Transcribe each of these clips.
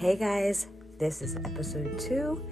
Hey guys, this is episode two,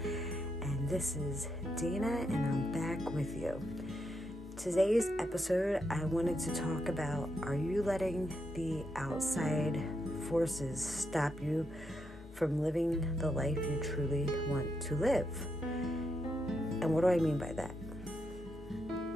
and this is Dana, and I'm back with you. Today's episode, I wanted to talk about are you letting the outside forces stop you from living the life you truly want to live? And what do I mean by that?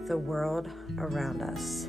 The world around us,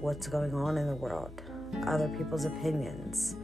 what's going on in the world, other people's opinions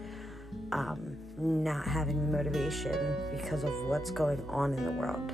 um, not having the motivation because of what's going on in the world.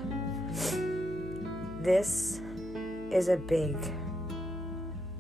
This is a big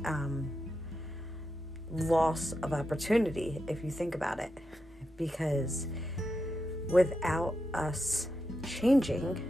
um, loss of opportunity if you think about it, because without us changing,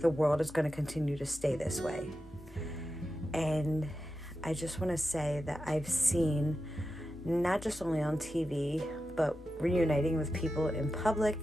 the world is going to continue to stay this way. And I just want to say that I've seen, not just only on TV, but reuniting with people in public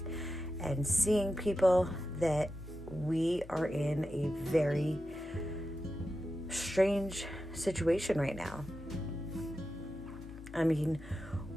and seeing people that we are in a very strange situation right now. I mean,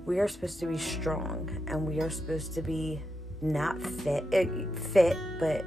we are supposed to be strong and we are supposed to be not fit eh, fit but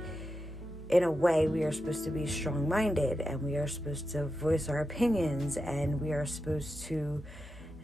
in a way we are supposed to be strong-minded and we are supposed to voice our opinions and we are supposed to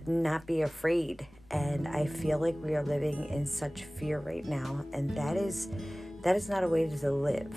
not be afraid and I feel like we are living in such fear right now and that is that is not a way to live.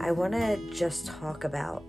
I want to just talk about,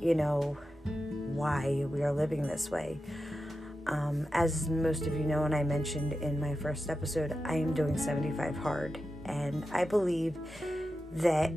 you know, why we are living this way. Um, as most of you know, and I mentioned in my first episode, I am doing 75 hard. And I believe that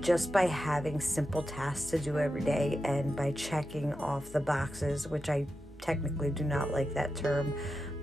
just by having simple tasks to do every day and by checking off the boxes, which I technically do not like that term,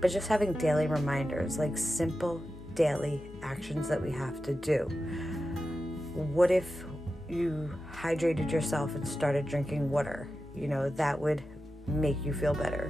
but just having daily reminders, like simple daily actions that we have to do. What if you hydrated yourself and started drinking water? You know, that would make you feel better.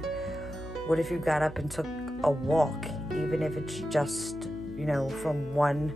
What if you got up and took a walk, even if it's just, you know, from one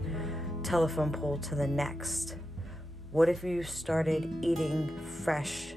telephone pole to the next? What if you started eating fresh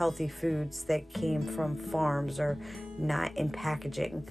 healthy foods that came from farms or not in packaging?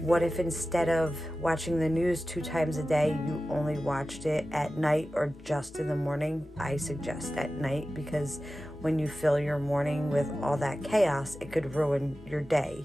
What if instead of watching the news two times a day, you only watched it at night or just in the morning? I suggest at night because when you fill your morning with all that chaos, it could ruin your day.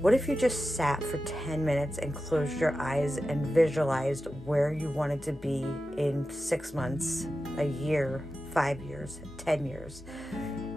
What if you just sat for 10 minutes and closed your eyes and visualized where you wanted to be in six months, a year, five years, 10 years?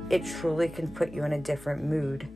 it truly can put you in a different mood.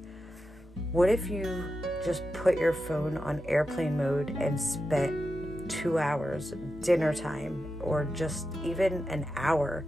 What if you just put your phone on airplane mode and spent two hours, dinner time, or just even an hour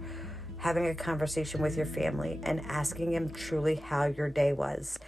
having a conversation with your family and asking them truly how your day was?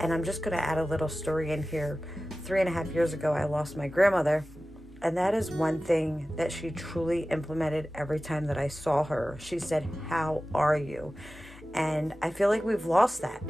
And I'm just going to add a little story in here. Three and a half years ago, I lost my grandmother. And that is one thing that she truly implemented every time that I saw her. She said, How are you? And I feel like we've lost that.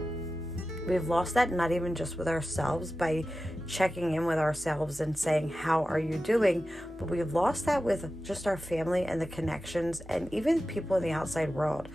We've lost that not even just with ourselves by checking in with ourselves and saying, How are you doing? But we've lost that with just our family and the connections and even people in the outside world.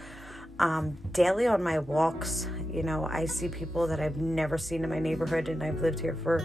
Um, daily on my walks, you know, I see people that I've never seen in my neighborhood and I've lived here for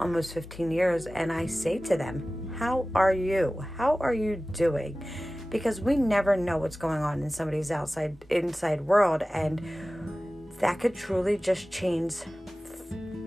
almost 15 years. And I say to them, How are you? How are you doing? because we never know what's going on in somebody's outside inside world and that could truly just change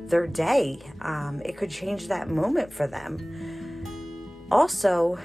their day um, it could change that moment for them also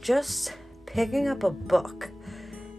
just picking up a book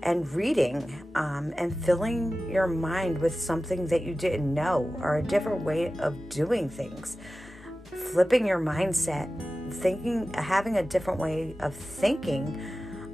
and reading um, and filling your mind with something that you didn't know or a different way of doing things flipping your mindset thinking having a different way of thinking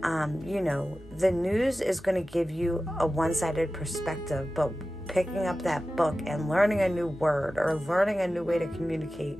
um, you know, the news is going to give you a one sided perspective, but picking up that book and learning a new word or learning a new way to communicate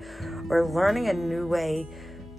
or learning a new way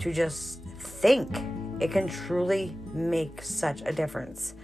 to just think, it can truly make such a difference.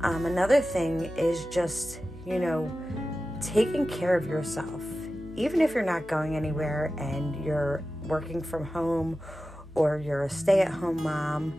Um, another thing is just, you know, taking care of yourself. Even if you're not going anywhere and you're working from home or you're a stay at home mom,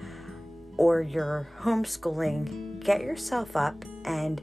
or you're homeschooling, get yourself up and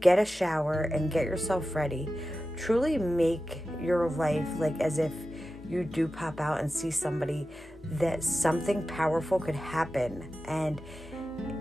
get a shower and get yourself ready. Truly make your life like as if you do pop out and see somebody that something powerful could happen. And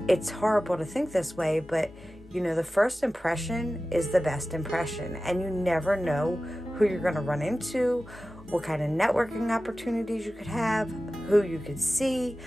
it's horrible to think this way, but you know, the first impression is the best impression, and you never know who you're going to run into, what kind of networking opportunities you could have, who you could see.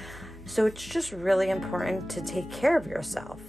So it's just really important to take care of yourself.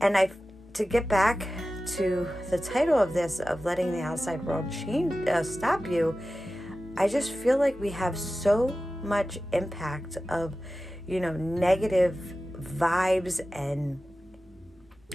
And I to get back to the title of this of letting the outside world change uh, stop you, I just feel like we have so much impact of, you know, negative vibes and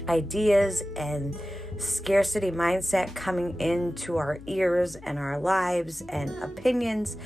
ideas and scarcity mindset coming into our ears and our lives and opinions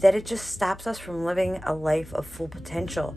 that it just stops us from living a life of full potential.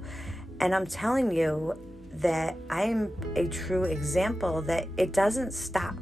And I'm telling you that I am a true example that it doesn't stop.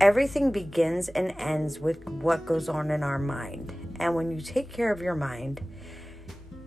Everything begins and ends with what goes on in our mind. And when you take care of your mind,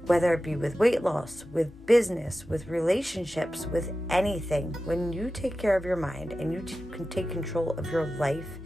whether it be with weight loss, with business, with relationships, with anything, when you take care of your mind and you t- can take control of your life,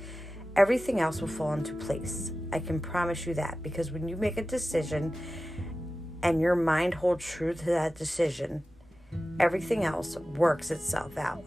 everything else will fall into place. I can promise you that because when you make a decision and your mind holds true to that decision, everything else works itself out.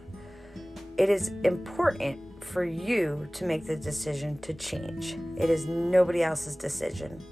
It is important for you to make the decision to change, it is nobody else's decision.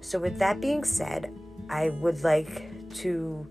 So, with that being said, I would like to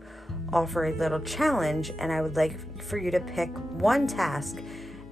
offer a little challenge and I would like for you to pick one task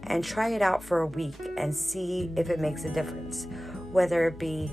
and try it out for a week and see if it makes a difference. Whether it be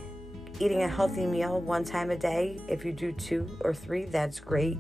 eating a healthy meal one time a day, if you do two or three, that's great.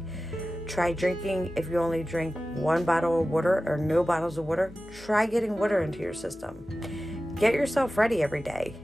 Try drinking, if you only drink one bottle of water or no bottles of water, try getting water into your system. Get yourself ready every day.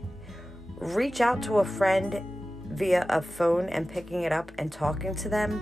Reach out to a friend via a phone and picking it up and talking to them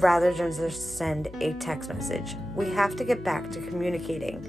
rather than just send a text message. We have to get back to communicating.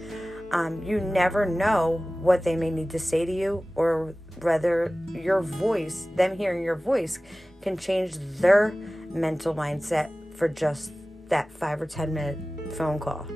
Um, you never know what they may need to say to you, or whether your voice, them hearing your voice, can change their mental mindset for just that five or 10 minute phone call.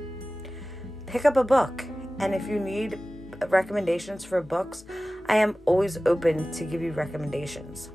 Pick up a book, and if you need recommendations for books, I am always open to give you recommendations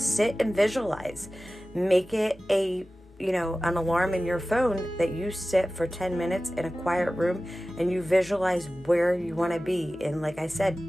sit and visualize. Make it a you know, an alarm in your phone that you sit for 10 minutes in a quiet room and you visualize where you want to be in, like I said,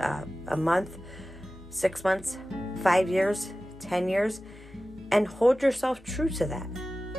uh, a month, six months, five years, 10 years, and hold yourself true to that.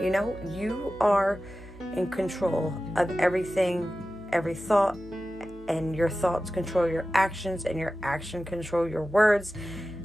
You know, you are in control of everything, every thought, and your thoughts control your actions, and your action control your words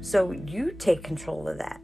so you take control of that.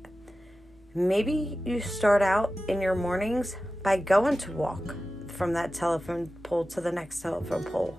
Maybe you start out in your mornings by going to walk from that telephone pole to the next telephone pole.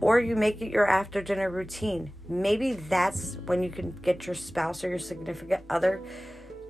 Or you make it your after dinner routine. Maybe that's when you can get your spouse or your significant other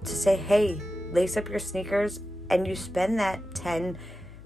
to say, hey, lace up your sneakers, and you spend that 10,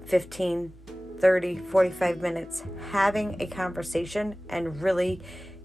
15, 30, 45 minutes having a conversation and really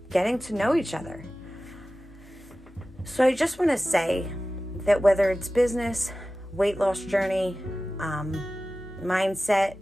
getting to know each other. So I just want to say that whether it's business, weight loss journey, um, mindset,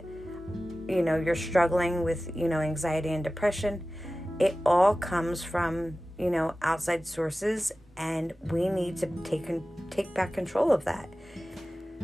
you know, you're struggling with, you know, anxiety and depression, it all comes from, you know, outside sources and we need to take take back control of that.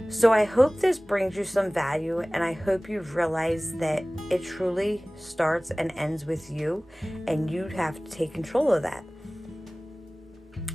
So I hope this brings you some value and I hope you realize that it truly starts and ends with you and you have to take control of that.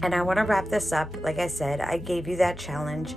And I want to wrap this up. Like I said, I gave you that challenge.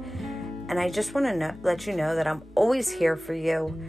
And I just want to know, let you know that I'm always here for you.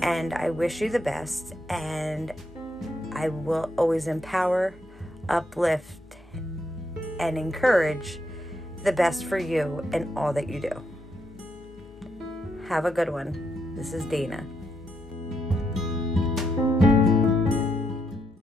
And I wish you the best. And I will always empower, uplift, and encourage the best for you in all that you do. Have a good one. This is Dana.